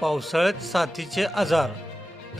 पावसाळ्यात साथीचे आजार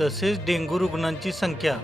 तसेच डेंग्यू रुग्णांची संख्या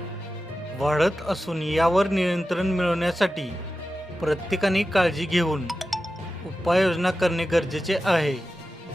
वाढत असून यावर नियंत्रण मिळवण्यासाठी प्रत्येकाने काळजी घेऊन उपाययोजना करणे गरजेचे आहे.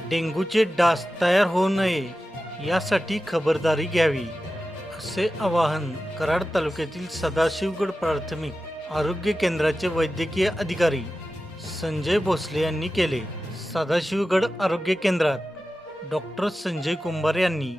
डेंग्यूचे डास तयार होऊ नये यासाठी खबरदारी घ्यावी असे आवाहन कराड तालुक्यातील सदाशिवगड प्राथमिक आरोग्य केंद्राचे वैद्यकीय अधिकारी संजय भोसले यांनी केले. सदाशिवगड आरोग्य केंद्रात डॉक्टर संजय कुंभार यांनी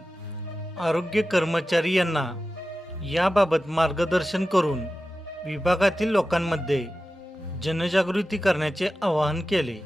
आरोग्य कर्मचारी यांना याबाबत मार्गदर्शन करून विभागातील लोकांमध्ये जनजागृती करण्याचे आवाहन केले.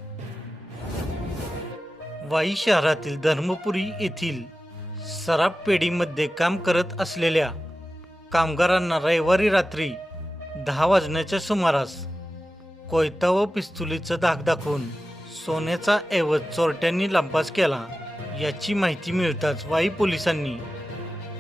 वाई शहरातील धर्मपुरी येथील सराफ पेढीमध्ये काम करत असलेल्या कामगारांना रविवारी रात्री दहा वाजण्याच्या सुमारास कोयता व पिस्तुलीचा धाक दाखवून सोन्याचा ऐवज चोरट्यांनी लंपास केला. याची माहिती मिळताच वाई पोलिसांनी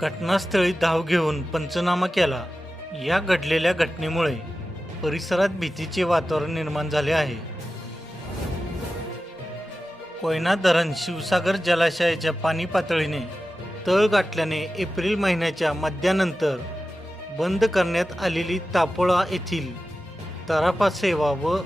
घटनास्थळी धाव घेऊन पंचनामा केला. या घडलेल्या घटनेमुळे परिसरात भीतीचे वातावरण निर्माण झाले आहे. कोयना धरण शिवसागर जलाशयाच्या पाणी पातळीने तळ गाठल्याने एप्रिल महिन्याच्या मध्यानंतर बंद करण्यात आलेली तापोळा येथील तराफा सेवा व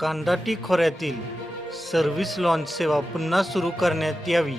कांदाटी खोऱ्यातील सर्व्हिस लॉन्च सेवा पुन्हा सुरू करण्यात यावी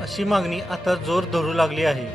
अशी मागणी आता जोर धरू लागली आहे.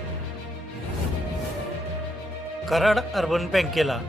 कराड अर्बन बँकेला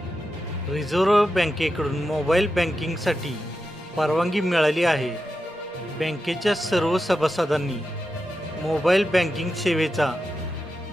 रिझर्व्ह बँकेकडून मोबाईल बँकिंगसाठी परवानगी मिळाली आहे. बँकेच्या सर्व सभासदांनी मोबाईल बँकिंग सेवेचा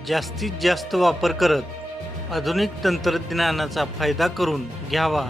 जास्तीत जास्त वापर करत आधुनिक तंत्रज्ञानाचा फायदा करून घ्यावा.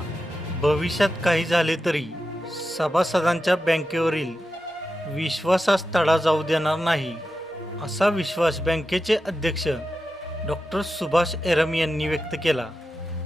भविष्यात काही झाले तरी सभासदांच्या बँकेवरील विश्वासास तडा जाऊ देणार नाही असा विश्वास बँकेचे अध्यक्ष डॉक्टर सुभाष एरम यांनी व्यक्त केला.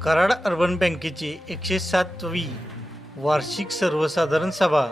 कराड अर्बन बँकेची एकशे सातवी वार्षिक सर्वसाधारण सभा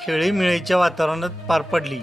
खेळीमेळीच्या वातावरणात पार पडली.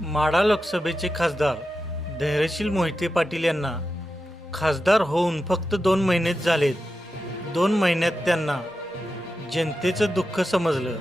माडा लोकसभेचे खासदार धैर्यशील मोहिते पाटील यांना खासदार होऊन फक्त दोन महिनेच झालेत. दोन महिन्यात त्यांना जनतेचं दुःख समजलं.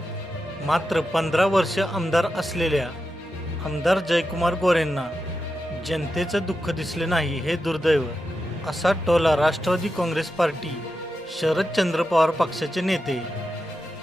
मात्र पंधरा वर्ष आमदार असलेल्या आमदार जयकुमार गोरेंना जनतेचं दुःख दिसले नाही हे दुर्दैव असा टोला राष्ट्रवादी काँग्रेस पार्टी शरदचंद्र पवार पक्षाचे नेते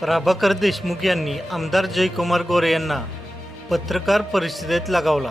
प्रभाकर देशमुख यांनी आमदार जयकुमार गोरे यांना पत्रकार परिषदेत लगावला.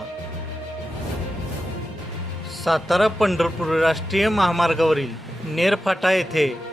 सातारा पंढरपूर राष्ट्रीय महामार्गावरील नेरफाटा येथे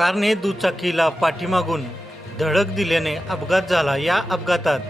कारने दुचाकीला पाठीमागून धडक दिल्याने अपघात झाला. या अपघातात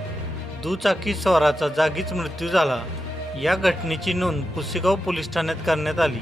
दुचाकी स्वाराचा जागीच मृत्यू झाला. या घटनेची नोंद पुसेगाव पोलीस ठाण्यात करण्यात आली.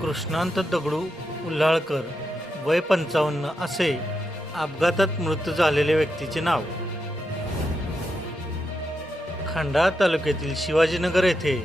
कृष्णांत दगडू उल्हाळकर वय पंचावन्न असे अपघातात मृत्यू झालेल्या व्यक्तीचे नाव. खंडाळा तालुक्यातील शिवाजीनगर येथे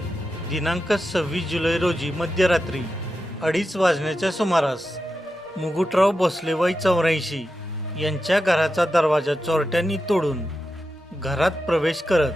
दिनांक सव्वीस जुलै रोजी मध्यरात्री अडीच वाजण्याच्या सुमारास मुगुटराव भोसले चौऱ्याऐंशी यांच्या घराचा दरवाजा चोरट्यांनी तोडून घरात प्रवेश करत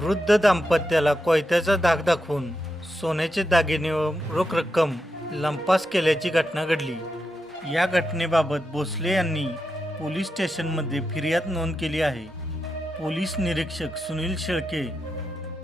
वृद्ध दाम्पत्याला कोयत्याचा धाक दाखवून सोन्याचे दागिने व रोख रक्कम लंपास केल्याची घटना घडली. या घटनेबाबत भोसले यांनी पोलीस स्टेशनमध्ये फिर्याद नोंद केली आहे. पोलीस निरीक्षक सुनील शेळके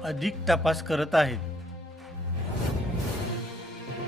अधिक तपास करत आहेत.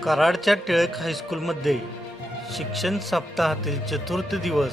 कराडच्या टिळक हायस्कूलमध्ये शिक्षण सप्ताहातील चतुर्थ दिवस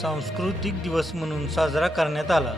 सांस्कृतिक दिवस म्हणून साजरा करण्यात आला.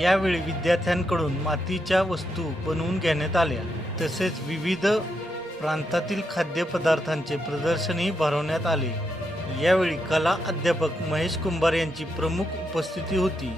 यावेळी विद्यार्थ्यांकडून मातीच्या वस्तू बनवून घेण्यात आल्या. तसेच विविध प्रांतातील खाद्यपदार्थांचे प्रदर्शनही भरवण्यात आले. यावेळी कला अध्यापक महेश कुंभार यांची प्रमुख उपस्थिती होती.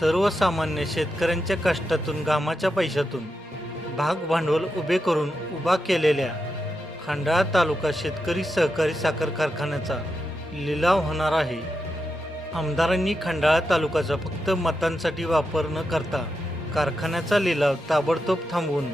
सर्वसामान्य शेतकऱ्यांच्या कष्टातून घामाच्या पैशातून भाग भांडवल उभे करून उभा केलेल्या खंडाळा तालुका शेतकरी सहकारी साखर कारखान्याचा लिलाव होणार आहे. आमदारांनी खंडाळा तालुक्याचा फक्त मतांसाठी वापर न करता कारखान्याचा लिलाव ताबडतोब थांबवून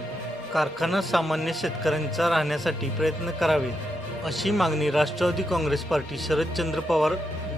कारखाना सामान्य शेतकऱ्यांचा राहण्यासाठी प्रयत्न करावेत अशी मागणी राष्ट्रवादी काँग्रेस पार्टी शरदचंद्र पवार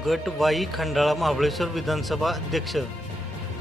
गट वाई खंडाळा महाबळेश्वर विधानसभा अध्यक्ष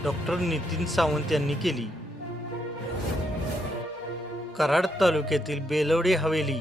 डॉक्टर नितीन सावंत यांनी केली. कराड तालुक्यातील बेलवडे हवेली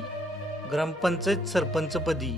ग्रामपंचायत सरपंचपदी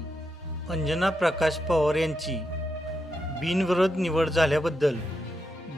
अंजना प्रकाश पवार यांची बिनविरोध निवड झाल्याबद्दल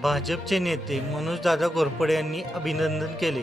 भाजपचे नेते मनोजदादा घोरपडे यांनी अभिनंदन केले.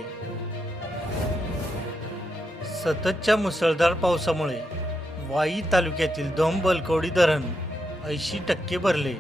सततच्या मुसळधार पावसामुळे वाई तालुक्यातील दोम बलकवडी धरण ऐंशी टक्के भरले.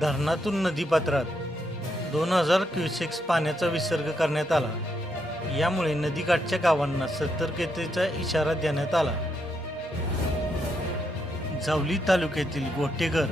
धरणातून नदीपात्रात दोन हजार क्युसेक्स पाण्याचा विसर्ग करण्यात आला. यामुळे नदीकाठच्या गावांना सतर्कतेचा इशारा देण्यात आला. जावली तालुक्यातील गोटेघर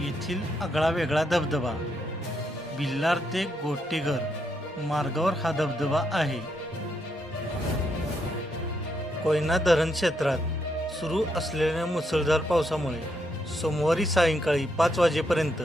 येथील आगळा वेगळा धबधबा बिल्लार ते गोटेघर मार्गावर हा धबधबा आहे. कोयना धरण क्षेत्रात सुरू असलेल्या मुसळधार पावसामुळे सोमवारी सायंकाळी पाच वाजेपर्यंत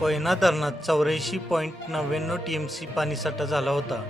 कोयना धरणात चौऱ्याऐंशी पॉईंट नव्याण्णव टी एम सी पाणीसाठा झाला होता.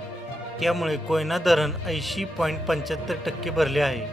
त्यामुळे कोयना धरण ऐंशी पॉईंट पंच्याहत्तर टक्के भरले आहे.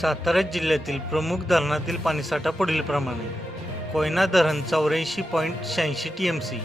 सातारा जिल्ह्यातील प्रमुख धरणातील पाणीसाठा पुढीलप्रमाणे. कोयना धरण चौऱ्याऐंशी पॉईंट शहाऐंशी टी एम सी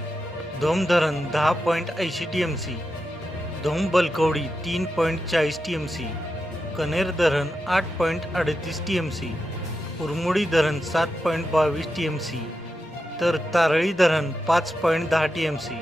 धोम धरण दहा पॉईंट ऐंशी T M C Dhom Balkawadi तीन पॉईंट चाळीस टी एम सी कनेर धरण आठ पॉईंट अडतीस टी एम सी उरमुडी धरण सात पॉईंट बावीस टी एम सी तर तारळी धरण पाच पॉईंट दहा टी एम सी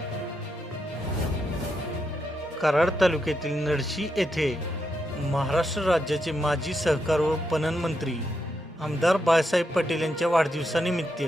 कराड तालुक्यातील नडशी येथे महाराष्ट्र राज्याचे माजी सहकार व पणन मंत्री आमदार बाळासाहेब पटेल यांच्या वाढदिवसानिमित्त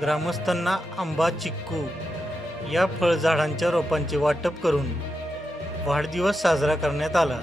ग्रामस्थांना आंबा चिक्कू या फळझाडांच्या रोपांचे वाटप करून वाढदिवस साजरा करण्यात आला.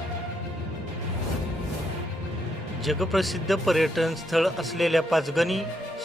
जगप्रसिद्ध पर्यटन स्थळ असलेल्या पाचगणी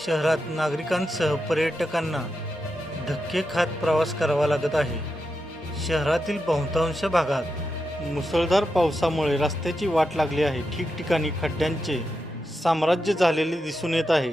शहरात नागरिकांसह पर्यटकांना धक्के खात प्रवास करावा लागत आहे. शहरातील बहुतांश भागात मुसळधार पावसामुळे रस्त्याची वाट लागली आहे. ठिकठिकाणी खड्ड्यांचे साम्राज्य झालेले दिसून येत आहे.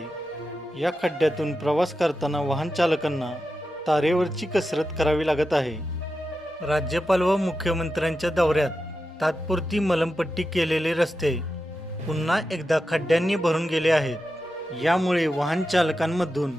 या खड्ड्यातून प्रवास करताना वाहन चालकांना तारेवरची कसरत करावी लागत आहे. राज्यपाल व मुख्यमंत्र्यांच्या दौऱ्यात तात्पुरती मलमपट्टी केलेले रस्ते पुन्हा एकदा खड्ड्यांनी भरून गेले आहेत. यामुळे वाहन चालकांमधून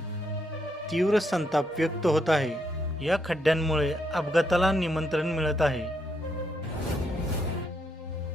तीव्र संताप व्यक्त होत आहे. या खड्ड्यांमुळे अपघाताला निमंत्रण मिळत आहे.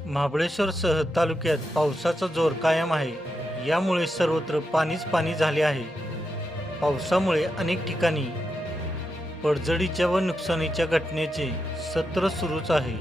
महाबळेश्वरसह तालुक्यात पावसाचा जोर कायम आहे. यामुळे सर्वत्र पाणीच पाणी झाले आहे. पावसामुळे अनेक ठिकाणी पडझडीच्या व नुकसानीच्या घटनेचे सत्र सुरूच आहे.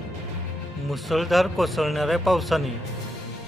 मुसळधार कोसळणाऱ्या पावसाने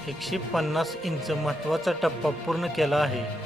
एकशे पन्नास इंच महत्त्वाचा टप्पा पूर्ण केला आहे.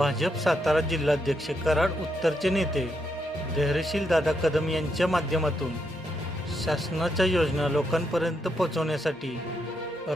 भाजप सातारा जिल्हाध्यक्ष कराड उत्तरचे नेते धैर्यशील दादा कदम यांच्या माध्यमातून शासनाच्या योजना लोकांपर्यंत पोहोचवण्यासाठी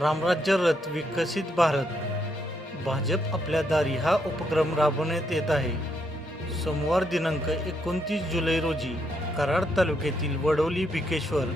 रामराज्य रथ विकसित भारत. भाजप आपल्या दारी हा उपक्रम राबवण्यात येत आहे. सोमवार दिनांक एकोणतीस जुलै रोजी कराड तालुक्यातील वडोली भिकेश्वर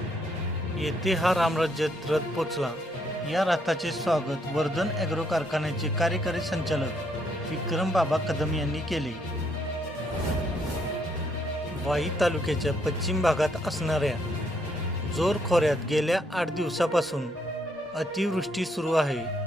येथे हा रामराज्य रथ पोचला या रथाचे स्वागत वर्धन ॲग्रो कारखान्याचे कार्यकारी संचालक विक्रम बाबा कदम यांनी केले. वाई तालुक्याच्या पश्चिम भागात असणाऱ्या जोर खोऱ्यात गेल्या आठ दिवसापासून अतिवृष्टी सुरू आहे.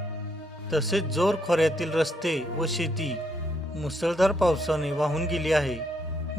तसेच जोर खोऱ्यातील रस्ते व शेती मुसळधार पावसाने वाहून गेली आहे.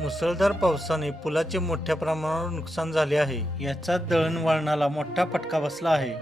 मुसळधार पावसाने पुलाचे मोठ्या प्रमाणावर नुकसान झाले आहे. याचा दळणवळणाला मोठा फटका बसला आहे.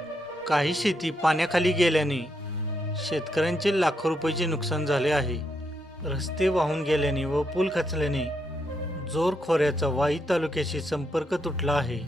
काही शेती पाण्याखाली गेल्याने शेतकऱ्यांचे लाखो रुपयाचे नुकसान झाले आहे. रस्ते वाहून गेल्याने व पूल खचल्याने जोर खोऱ्याचा वाई तालुक्याशी संपर्क तुटला आहे.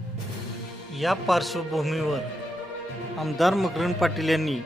या पार्श्वभूमीवर आमदार मकरण पाटील यांनी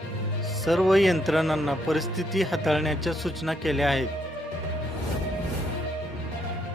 सर्व यंत्रणांना परिस्थिती हाताळण्याच्या सूचना केल्या आहेत.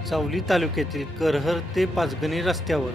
चावली तालुक्यातील करहर ते पाचगणी रस्त्यावर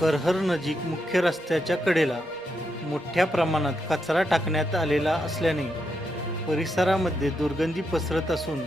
करहर नजीक मुख्य रस्त्याच्या कडेला मोठ्या प्रमाणात कचरा टाकण्यात आलेला असल्याने परिसरामध्ये दुर्गंधी पसरत असून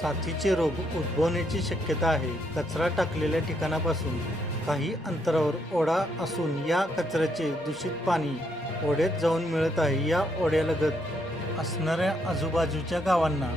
साथीचे रोग उद्भवण्याची शक्यता आहे. कचरा टाकलेल्या ठिकाणापासून काही अंतरावर ओढा असून या कचऱ्याचे दूषित पाणी ओढ्यात जाऊन मिळत आहे. या ओढ्यालगत असणाऱ्या आजूबाजूच्या गावांना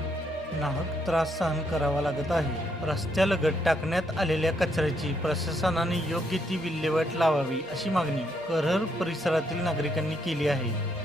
नाहक त्रास सहन करावा लागत आहे. रस्त्यालगत टाकण्यात आलेल्या कचऱ्याची प्रशासनाने योग्य ती विल्हेवाट लावावी अशी मागणी करहर परिसरातील नागरिकांनी केली आहे.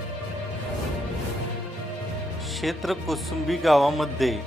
क्षेत्र कोसुंबी गावामध्ये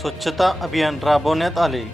स्वच्छता अभियान राबवण्यात आले.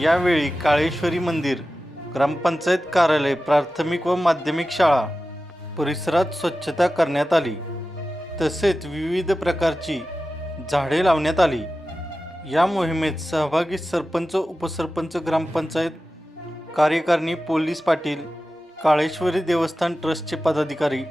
यावेळी काळेश्वरी मंदिर ग्रामपंचायत कार्यालय प्राथमिक व माध्यमिक शाळा परिसरात स्वच्छता करण्यात आली. तसेच विविध प्रकारची झाडे लावण्यात आली. या मोहिमेत सहभागी सरपंच उपसरपंच ग्रामपंचायत कार्यकारिणी पोलीस पाटील काळेश्वरी देवस्थान ट्रस्टचे पदाधिकारी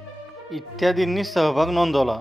इत्यादींनी सहभाग नोंदवला.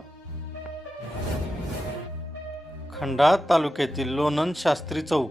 खंडाळा तालुक्यातील लोणंद शास्त्री चौक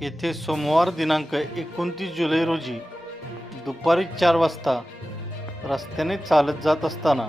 येथे सोमवार दिनांक एकोणतीस जुलै रोजी दुपारी चार वाजता रस्त्याने चालत जात असताना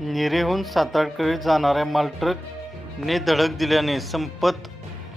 निरेहून सातारकडे जाणाऱ्या मालट्रकने धडक दिल्याने संपत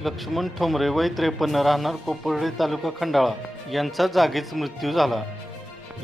लक्ष्मण ठोंबरे वय त्रेपन्न राहणार कोपर्डे तालुका खंडाळा यांचा जागीच मृत्यू झाला.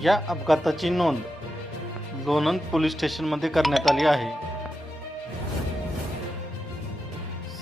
या अपघाताची नोंद लोणंद पोलीस स्टेशनमध्ये करण्यात आली आहे.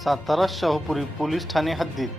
सातारा शाहूपुरी पोलीस ठाणे हद्दीत.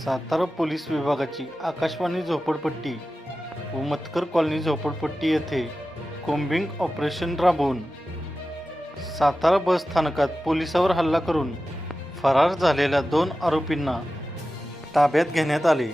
सातारा पोलीस विभागाची आकाशवाणी झोपडपट्टी व मतकर कॉलनी झोपडपट्टी येथे कोम्बिंग ऑपरेशन राबवून सातारा बस स्थानकात पोलिसावर हल्ला करून फरार झालेल्या दोन आरोपींना ताब्यात घेण्यात आले.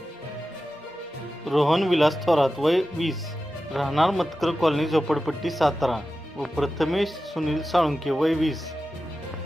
रोहन विलास थोरात वय वीस राहणार मतकर कॉलनी झोपडपट्टी सातारा व प्रथमेश सुनील साळुंके वय वीस.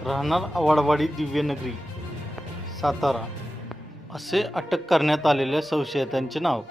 राहणार आवाडवाडी दिव्यनगरी सातारा. असे अटक करण्यात आलेल्या संशयितांचे नाव.